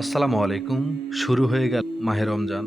আসসালামু আলাইকুম। শুরু হয়ে গেল মাহে রমজান।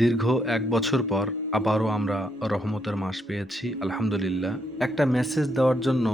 দীর্ঘ এক বছর পর আবারও আমরা রহমতের মাস পেয়েছি, আলহামদুলিল্লাহ। একটা মেসেজ দেওয়ার জন্য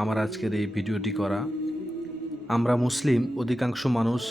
আমার আজকের এই ভিডিওটি করা, আমরা মুসলিম অধিকাংশ মানুষ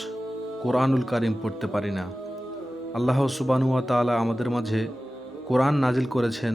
কোরআনুল কারিম পড়তে পারি না। আল্লাহ সুবানুয়া তাআলা আমাদের মাঝে কোরআন নাজিল করেছেন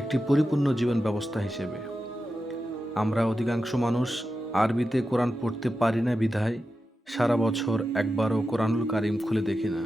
একটি পরিপূর্ণ জীবন ব্যবস্থা হিসেবে। আমরা অধিকাংশ মানুষ আরবিতে কোরআন পড়তে পারি না বিধায় সারা বছর একবারও কোরআনুল কারিম খুলে দেখি না।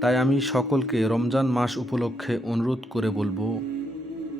তাই আমি সকলকে রমজান মাস উপলক্ষে অনুরোধ করে বলব,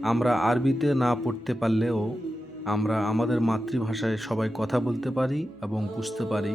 আমরা আরবিতে না পড়তে পারলেও আমরা আমাদের মাতৃভাষায় সবাই কথা বলতে পারি এবং বুঝতে পারি।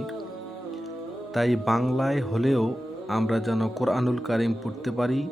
তাই বাংলায় হলেও আমরা যেন কোরআনুল কারিম পড়তে পারি,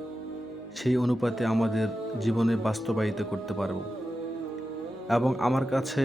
সেই অনুপাতে আমাদের জীবনে বাস্তবায়িত করতে পারব। এবং আমার কাছে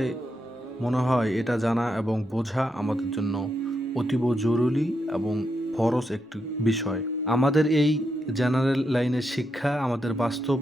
মনে হয় এটা জানা এবং বোঝা আমাদের জন্য অতীব জরুরি এবং ফরজ একটি বিষয়। আমাদের এই জেনারেল লাইনের শিক্ষা আমাদের বাস্তব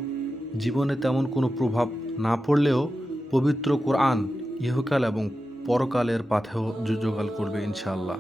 জীবনে তেমন কোনো প্রভাব না পড়লেও পবিত্র কোরআন ইহকাল এবং পরকালের পাথেও যোগাল করবে ইনশাআল্লাহ।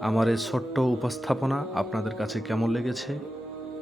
আমার এই ছোট্ট উপস্থাপনা আপনাদের কাছে কেমন লেগেছে?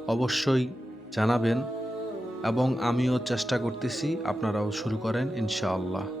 অবশ্যই জানাবেন এবং আমিও চেষ্টা করতেছি আপনারাও শুরু করেন ইনশাআল্লাহ।